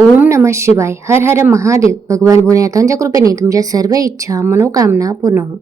ओम नम शिवाय. हर हर महादेव. भगवान भोलेनाथांच्या कृपेने तुमच्या सर्व इच्छा मनोकामना पूर्ण हो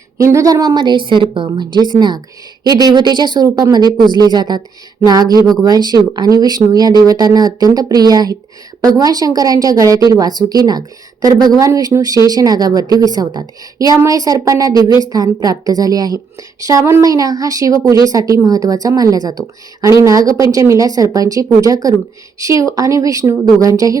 हिंदू धर्मामध्ये सर्प म्हणजेच नाग हे देवतेच्या स्वरूपामध्ये पूजले जातात. नाग हे भगवान शिव आणि विष्णू या देवतांना अत्यंत प्रिय आहेत. भगवान शंकरांच्या गळ्यातील वासुकी नाग तर भगवान विष्णू शेषनागावरती विसावतात. यामुळे सर्पांना दिव्य स्थान प्राप्त झाले आहे. श्रावण महिना हा शिवपूजेसाठी महत्त्वाचा मानला जातो आणि नागपंचमीला सर्पांची पूजा करून शिव आणि विष्णू दोघांच्याही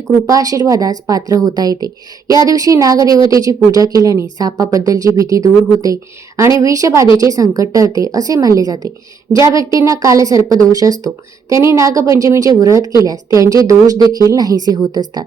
कृपा आशीर्वादास पात्र होता येते. या दिवशी नागदेवतेची पूजा केल्याने सापाबद्दलची भीती दूर होते आणि विषबाधेचे संकट टळते असे मानले जाते. ज्या व्यक्तींना काल सर्पदोष असतो त्यांनी नागपंचमीचे व्रत केल्यास त्यांचे दोष देखील नाहीसे होत असतात.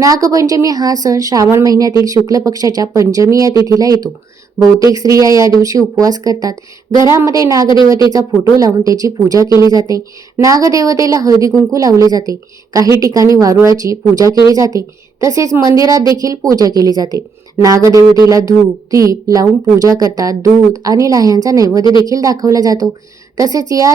नागपंचमी हा सण श्रावण महिन्यातील शुक्ल पक्षाच्या पंचमी या तिथीला येतो. बहुतेक स्त्रिया या दिवशी उपवास करतात. घरामध्ये नागदेवतेचा फोटो लावून त्याची पूजा केली जाते. नागदेवतेला हळदी कुंकू लावले जाते. काही ठिकाणी वारुळाची पूजा केली जाते. तसेच मंदिरात देखील पूजा केली जाते. नागदेवतेला धूप दीप लावून पूजा करतात. दूध आणि लाह्यांचा नैवेद्य देखील दाखवला जातो. तसेच या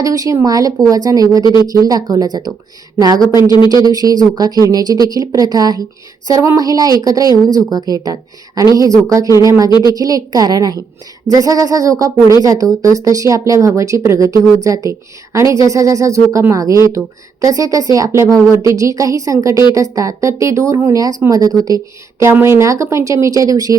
दिवशी मालपुवाचा नैवेद्य देखील दाखवला जातो. नागपंचमीच्या दिवशी झोका खेळण्याची देखील प्रथा आहे. सर्व महिला एकत्र येऊन झोका खेळतात. आणि हे झोका खेळण्यामागे देखील एक कारण आहे. जसा जसा झोका पुढे जातो तस तशी आपल्या भावाची प्रगती होत जाते. आणि जसा जसा झोका मागे येतो तसे तसे आपल्या भावावरती जी काही संकटे येत असतात तर ती दूर होण्यास मदत होते. त्यामुळे नागपंचमीच्या दिवशी दिवशी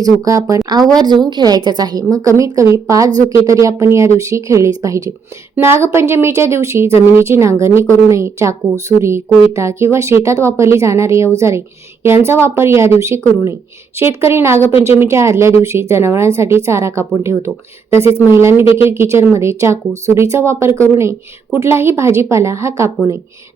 झोका आपण आवर्जून खेळायचाच आहे. मग कमीत कमी पाच झोके तरी आपण या दिवशी खेळलेच पाहिजे. नागपंचमीच्या दिवशी जमिनीची नांगरणी करू नये. चाकू सुरी कोयता किंवा शेतात वापरली जाणारी अवजारे यांचा वापर या दिवशी करू नये. शेतकरी नागपंचमीच्या आदल्या दिवशी जनावरांसाठी चारा कापून ठेवतो. तसेच महिलांनी देखील किचनमध्ये चाकू सुरीचा वापर करू नये. कुठलाही भाजीपाला हा कापू नये.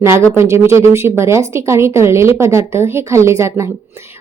नागपंचमीच्या दिवशी बऱ्याच ठिकाणी तळलेले पदार्थ हे खाल्ले जात नाही.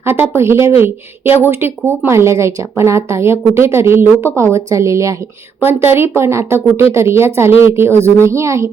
आता पहिल्या वेळी या गोष्टी खूप मानल्या जायच्या. पण आता या कुठेतरी लोप पावत चाललेले आहे. पण तरी पण आता कुठेतरी या चालीरीती अजूनही आहे.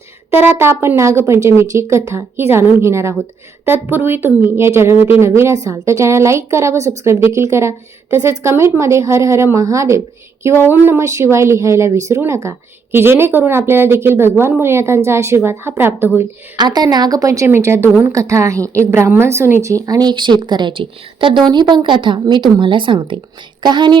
तर आता आपण नागपंचमीची कथा ही जाणून घेणार आहोत. तत्पूर्वी तुम्ही या चॅनलवरती नवीन असाल तर चॅनल लाईक करा व सबस्क्राईब देखील करा. तसेच कमेंटमध्ये हर हर महादेव किंवा ओम नमः शिवाय लिहायला विसरू नका. की जेणेकरून आपल्याला देखील भगवान मुनिनाथांचा आशीर्वाद हा प्राप्त होईल. आता नागपंचमीच्या दोन कथा आहे एक ब्राह्मण सुनेची आणि एक शेतकऱ्याची. तर दोन्ही पण कथा मी तुम्हाला सांगते. कहाणी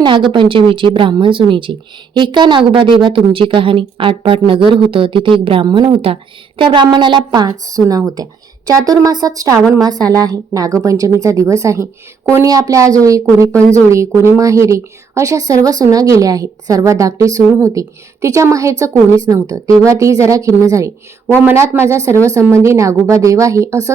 नागपंचमीची ब्राह्मण सुनेची. एका नागोबा देवा तुमची कहाणी. आटपाट नगर होतं तिथे एक ब्राह्मण होता. त्या ब्राह्मणाला पाच सुना होत्या. चातुर्मासात श्रावण मास आला आहे. नागपंचमीचा दिवस आहे. कोणी आपल्या आजोळी कोणी पंजोळी कोणी माहेरी. अशा सर्व सुना गेल्या आहेत. सर्वात धाकटी सून होती. तिच्या माहेरचं कोणीच नव्हतं. तेव्हा ती जरा खिन्न झाली. व मनात माझा सर्व संबंधी नागोबा देव आहे असं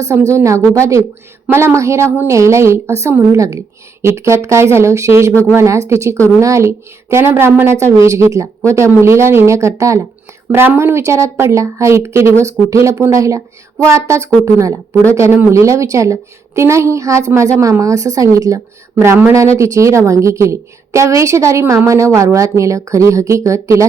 समजून नागोबा देव मला माहेराहून न्यायला येईल असं म्हणू लागले. इतक्यात काय झालं? शेष भगवानास तिची करुणा आली. त्यानं ब्राह्मणाचा वेश घेतला व त्या मुलीला नेण्याकरता आला. ब्राह्मण विचारात पडला हा इतके दिवस कुठे लपून राहिला? व आताच कोठून आला? पुढं त्यानं मुलीला विचारलं तिनंही हाच माझा मामा असं सांगितलं. ब्राह्मणानं तिची रवानगी केली. त्या वेशधारी मामानं वारुळात नेलं. खरी हकीकत तिला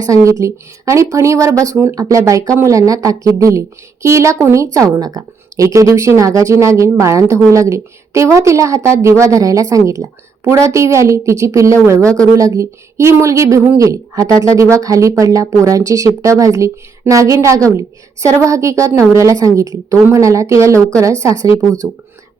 सांगितली आणि फणीवर बसवून आपल्या बायका मुलांना ताकीद दिली की हिला कोणी चावू नका. एके दिवशी नागाची नागिन बाळांत होऊ लागली. तेव्हा तिला हातात दिवा धरायला सांगितला. पुढं ती व्याली तिची पिल्ल वळवळ करू लागली. ही मुलगी बिहून गेली. हातातला दिवा खाली पडला पोरांची शिपट भाजली नागिन रागवली. सर्व हकीकत नवऱ्याला सांगितली. तो म्हणाला तिला लवकरच सासरी पोहोचू.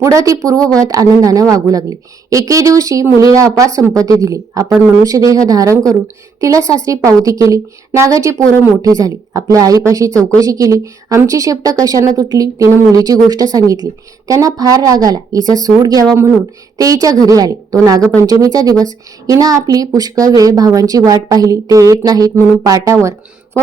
पुढं ती पूर्ववत आनंदानं वागू लागली. एके दिवशी मुलीला अपार संपत्ती दिली. आपण मनुष्यदेह धारण करून तिला सासरी पावती केली. नागाची पोरं मोठी झाली. आपल्या आईपाशी चौकशी केली. आमची शेपट कशानं तुटली? तिनं मुलीची गोष्ट सांगितली. त्यांना फार राग आला. हिचा सूड घ्यावा म्हणून ते हिच्या घरी आले. तो नागपंचमीचा दिवस. हिनं आपली पुष्कळ वेळ भावांची वाट पाहिली. ते येत नाहीत म्हणून पाटावर व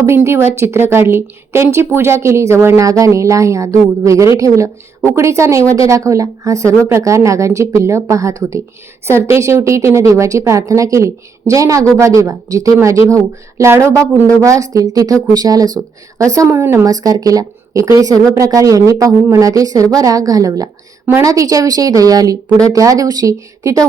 भिंतीवर चित्र काढली. त्यांची पूजा केली. जवळ नागाने लाह्या दूध वगैरे ठेवलं. उकडीचा नैवेद्य दाखवला. हा सर्व प्रकार नागांची पिल्लं पाहत होते. सरते शेवटी तिने देवाची प्रार्थना केली. जय नागोबा देवा. जिथे माझे भाऊ लाडोबा पुंडोबा असतील तिथं खुशाल असोत. असं म्हणून नमस्कार केला. इकडे सर्व प्रकार यांनी पाहून मनातील सर्व राग घालवला. मनात तिच्याविषयी दया आली. पुढे त्या दिवशी तिथं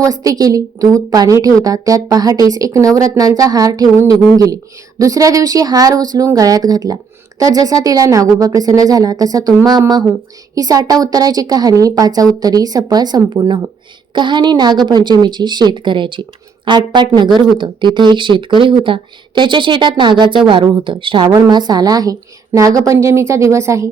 वस्ती केली. दूध पाणी ठेवतात. त्यात पहाटेस एक नवरत्नांचा हार ठेवून निघून गेली. दुसऱ्या दिवशी हार उचलून गळ्यात घातला. तर जसा तिला नागोबा प्रसन्न झाला तसा तुम्हा अम्मा हो ही साठा उत्तराची कहाणी पाचा उत्तरी सफळ संपूर्ण हो कहाणी नागपंचमीची शेतकऱ्याची. आटपाट नगर होतं. तिथे एक शेतकरी होता. त्याच्या शेतात नागाचं वारूळ होतं. श्रावण मास आला आहे. नागपंचमीचा दिवस आहे.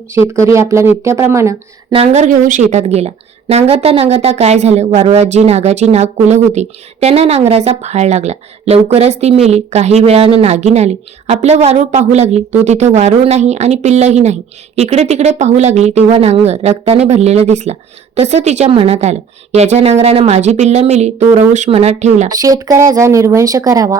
शेतकरी आपल्या नित्याप्रमाणे नांगर घेऊन शेतात गेला. नांगरता नांगरता काय झालं? वारुळात जी नागाची नाग कुलक होती. त्यांना नांगराचा फाळ लागला. लवकरच ती मेली. काही वेळानं नागिन आली. आपलं वारूळ पाहू लागली. तो तिथे वारूळ नाही आणि पिल्लही नाही. इकडे तिकडे पाहू लागली तेव्हा नांगर रक्ताने भरलेला दिसला. तसं तिच्या मनात आलं. याच्या नांगरानं माझी पिल्ल मेली. तो रौष मनात ठेवला. शेतकऱ्याचा निर्वंश करावा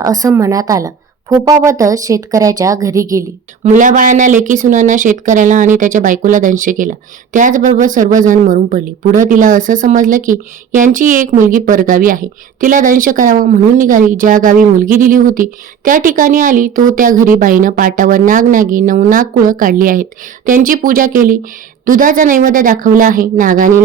असं मनात आलं. फोपावत शेतकऱ्याच्या घरी गेली. मुलाबाळांना लेकी सुनांना शेतकऱ्याला आणि त्याच्या बायकोला दंश केला. त्याचबरोबर सर्वजण मरून पडले. पुढं तिला असं समजलं की यांची एक मुलगी परगावी आहे. तिला दंश करावा म्हणून निघाली. ज्या गावी मुलगी दिली होती त्या ठिकाणी आली. तो त्या घरी बाईनं पाटावर नाग नागी नऊ नाग कुळं काढली आहेत. त्यांची पूजा केली. दुधाचा नैवेद्य दाखवला आहे. नागाने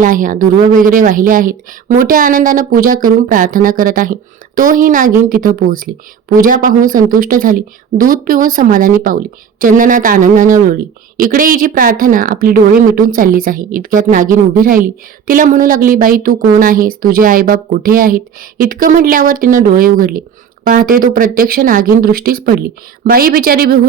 लाह्या दुर्व वगैरे वाहिले आहेत. मोठ्या आनंदानं पूजा करून प्रार्थना करत आहे. तो ही नागिन तिथं पोहोचली. पूजा पाहून संतुष्ट झाली. दूध पिऊन समाधानी पावली. चंदनात आनंदानं लोळली. इकडे हिची प्रार्थना आपली डोळे मिटून चाललीच आहे. इतक्यात नागिन उभी राहिली. तिला म्हणू लागली बाई तू कोण आहेस? तुझे आईबाप कुठे आहेत? इतकं म्हटल्यावर तिनं डोळे उघडले. पाहते तो प्रत्यक्ष नागिन दृष्टीच पडली. बाई बिचारी बिहू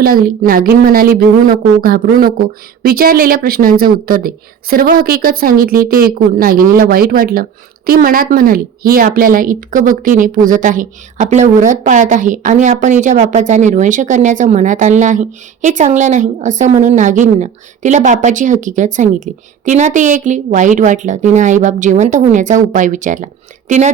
लागली. नागिन म्हणाली बिहू नको घाबरू नको. विचारलेल्या प्रश्नांचं उत्तर दे. सर्व हकीकत सांगितली ते ऐकून नागिनीला वाईट वाटलं. ती मनात म्हणाली ही आपल्याला इतकं भक्तीने पूजत आहे. आपलं व्रत पाळत आहे आणि आपण हिच्या बापाचा निर्वंश करण्याचं मनात आणलं आहे. हे चांगलं नाही असं म्हणून नागिनीनं तिला बापाची हकीकत सांगितली. तिनं ते ऐकली वाईट वाटलं. तिनं आईबाप जिवंत होण्याचा उपाय विचारला. तिनं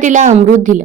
तिला अमृत दिलं.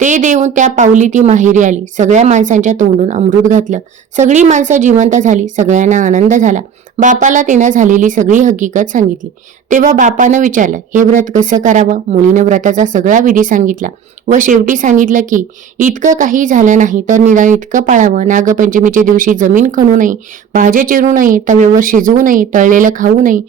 ते देऊन त्या पावली ती माहेरी आली. सगळ्या माणसांच्या तोंडून अमृत घातलं. सगळी माणसं जिवंत झाली. सगळ्यांना आनंद झाला. बापाला तिनं झालेली सगळी हकीकत सांगितली. तेव्हा बापानं विचारलं हे व्रत कसं करावं? मुलीनं व्रताचा सगळा विधी सांगितला व शेवटी सांगितलं की इतकं काही झालं नाही तर निदान इतकं पाळावं. नागपंचमीच्या दिवशी जमीन खणू नये भाज्या चिरू नये तव्यावर शिजवू नये तळलेलं खाऊ नये.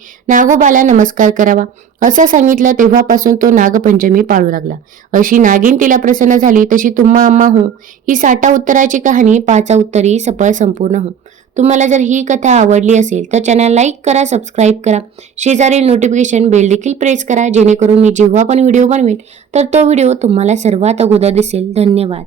नागोबाला नमस्कार करावा. असं सांगितलं तेव्हापासून तो नागपंचमी पाळू लागला. अशी नागिन तिला प्रसन्न झाली तशी तुम्हा अम्मा हो. ही साठा उत्तराची कहाणी पाचा उत्तरी सफळ संपूर्ण हो. तुम्हाला जर ही कथा आवडली असेल तर चॅनल लाईक करा सबस्क्राईब करा. शेजारील नोटिफिकेशन बेल देखील प्रेस करा जेणेकरून मी जेव्हा पण व्हिडिओ बनवेल तर तो व्हिडिओ तुम्हाला सर्वात अगोदर दिसेल. धन्यवाद.